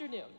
afternoon.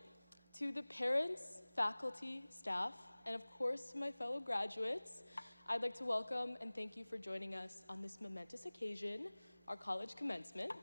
To the parents, faculty, staff, and of course my fellow graduates, I'd like to welcome and thank you for joining us on this momentous occasion, our college commencement.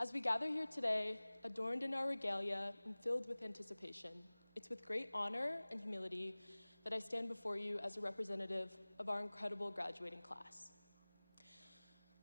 As we gather here today, adorned in our regalia and filled with anticipation, it's with great honor and humility that I stand before you as a representative of our incredible graduating class.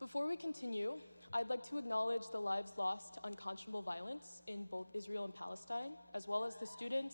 Before we continue, I'd like to acknowledge the lives lost unconscionable violence in both Israel and Palestine, as well as the students,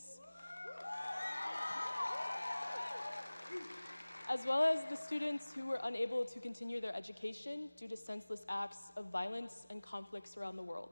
as well as the students who were unable to continue their education due to senseless acts of violence and conflicts around the world.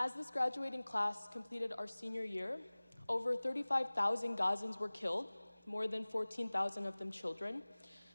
As this graduating class completed our senior year, over 35,000 Gazans were killed, more than 14,000 of them children,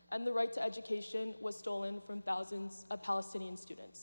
and the right to education was stolen from thousands of Palestinian students.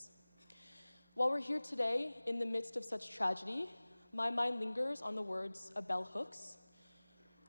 While we're here today in the midst of such tragedy, my mind lingers on the words of bell hooks.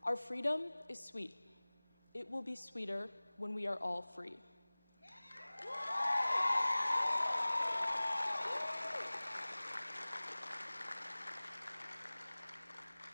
Our freedom is sweet. It will be sweeter when we are all free.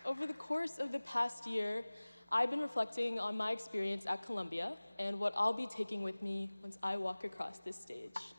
Over the course of the past year, I've been reflecting on my experience at Columbia and what I'll be taking with me once I walk across this stage.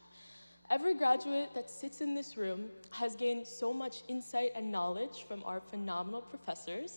Every graduate that sits in this room has gained so much insight and knowledge from our phenomenal professors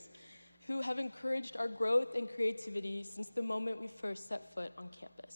who have encouraged our growth and creativity since the moment we first set foot on campus.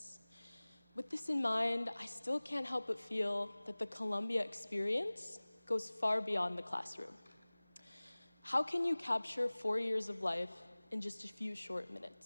With this in mind, I still can't help but feel that the Columbia experience goes far beyond the classroom. How can you capture four years of life in just a few short minutes.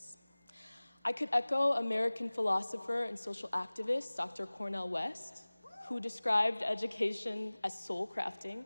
I could echo American philosopher and social activist Dr. Cornel West, who described education as soul crafting,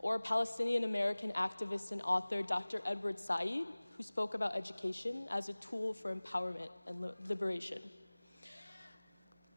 or Palestinian American activist and author Dr. Edward Said, who spoke about education as a tool for empowerment and liberation.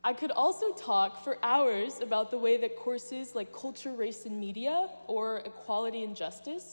I could also talk for hours about the way that courses like culture, race, and media, or equality and justice,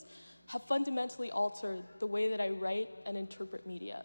have fundamentally altered the way that I write and interpret media.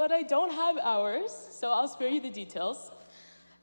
But I don't have hours, so I'll spare you the details.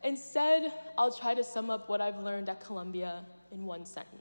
Instead, I'll try to sum up what I've learned at Columbia in one sentence.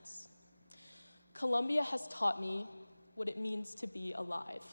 Columbia has taught me what it means to be alive.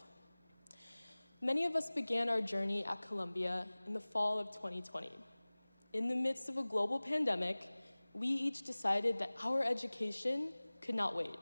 Many of us began our journey at Columbia in the fall of 2020. In the midst of a global pandemic, we each decided that our education could not wait.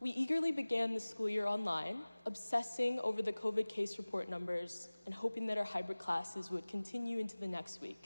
We eagerly began the school year online, obsessing over the COVID case report numbers and hoping that our hybrid classes would continue into the next week.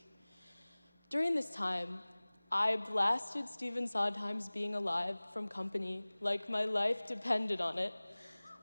During this time, I blasted Stephen Sondheim's Being Alive from company like my life depended on it.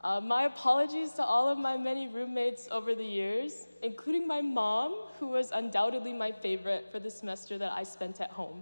Uh, my apologies to all of my many roommates over the years, including my mom, who was undoubtedly my favorite for the semester that I spent at home.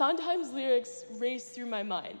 Sondheim's lyrics race through my mind.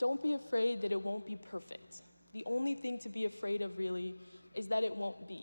Don't be afraid that it won't be perfect. The only thing to be afraid of, really, is that it won't be.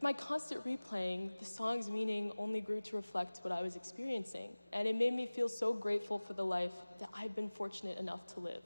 With my constant replaying, the song's meaning only grew to reflect what I was experiencing, and it made me feel so grateful for the life that I've been fortunate enough to live.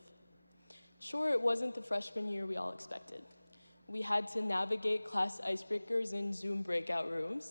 Sure, it wasn't the freshman year we all expected. We had to navigate class icebreakers in Zoom breakout rooms,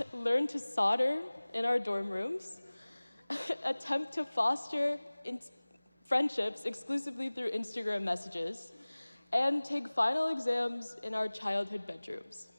learn to solder in our dorm rooms, attempt to foster friendships exclusively through Instagram messages, and take final exams in our childhood bedrooms.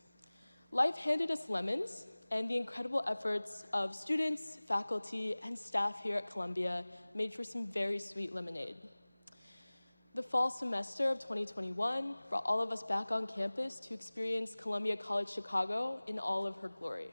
Life handed us lemons, and the incredible efforts of students, faculty, and staff here at Columbia made for some very sweet lemonade. The fall semester of 2021 brought all of us back on campus to experience Columbia College Chicago in all of her glory.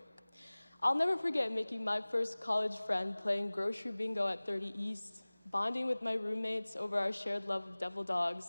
I'll never forget making my first college friend playing grocery bingo at 30 East, bonding with my roommates over our shared love of devil dogs,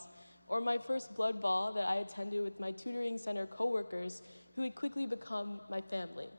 or my first blood ball that I attended with my tutoring center coworkers who had quickly become my family.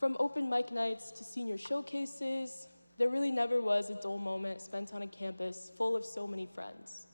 From open mic nights to senior showcases, there really never was a dull moment spent on a campus full of so many friends.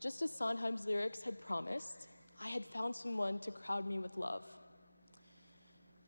Just as Sondheim's lyrics had promised, I had found someone to crowd me with love.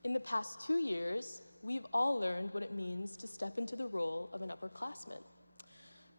In the past two years, we've all learned what it means to step into the role of an upperclassman.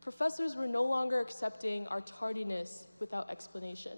Professors were no longer accepting our tardiness without explanation.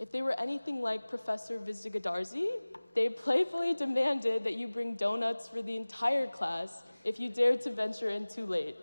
If they were anything like Professor Vizdigadarzi, they playfully demanded that you bring donuts for the entire class if you dared to venture in too late.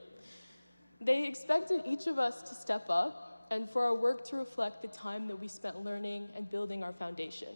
They expected each of us to step up and for our work to reflect the time that we spent learning and building our foundation.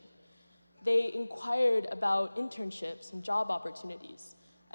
They inquired about internships and job opportunities,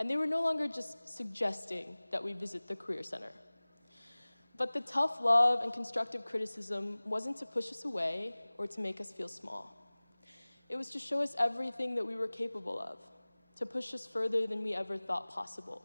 and they were no longer just suggesting that we visit the Career Center. But the tough love and constructive criticism wasn't to push us away or to make us feel small. It was to show us everything that we were capable of, to push us further than we ever thought possible.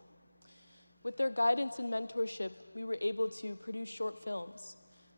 With their guidance and mentorship, we were able to produce short films,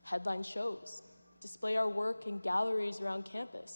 headline shows, display our work in galleries around campus,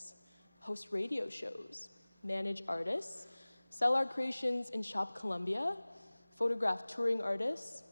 host radio shows, manage artists, sell our creations in Shop Columbia, photograph touring artists,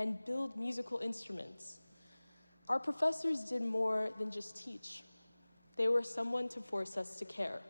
and build musical instruments. Our professors did more than just teach. They were someone to force us to care.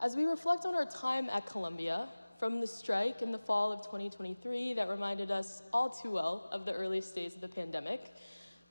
As we reflect on our time at Columbia, from the strike in the fall of 2023 that reminded us all too well of the earliest days of the pandemic,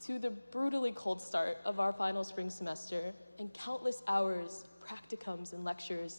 to the brutally cold start of our final spring semester and countless hours, practicums, and lectures,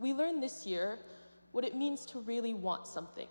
we learned this year what it means to really want something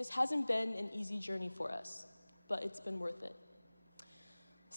this hasn't been an easy journey for us, but it's been worth it.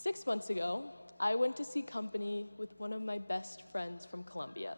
Six months ago, I went to see company with one of my best friends from Columbia.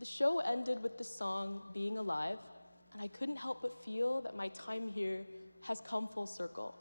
The show ended with the song Being Alive, and I couldn't help but feel that my time here has come full circle.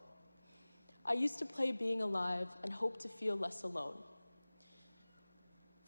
I used to play Being Alive and hope to feel less alone.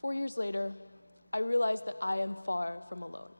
Four years later, I realized that I am far from alone.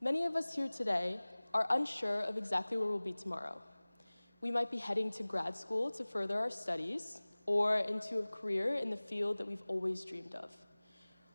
Many of us here today are unsure of exactly where we'll be tomorrow. We might be heading to grad school to further our studies or into a career in the field that we've always dreamed of.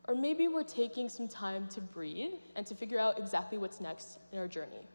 Or maybe we're taking some time to breathe and to figure out exactly what's next in our journey.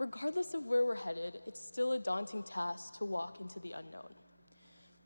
Regardless of where we're headed, it's still a daunting task to walk into the unknown.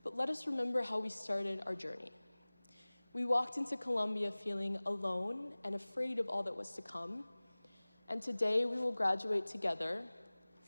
But let us remember how we started our journey. We walked into Columbia feeling alone and afraid of all that was to come, and today we will graduate together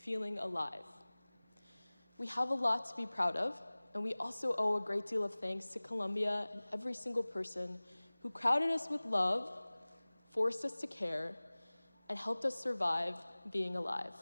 feeling alive. We have a lot to be proud of, and we also owe a great deal of thanks to Columbia and every single person who crowded us with love, forced us to care, and helped us survive being alive.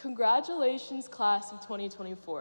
Congratulations, class of 2024.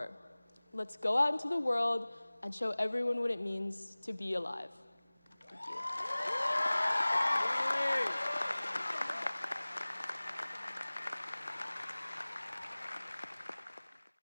Let's go out into the world and show everyone what it means to be alive.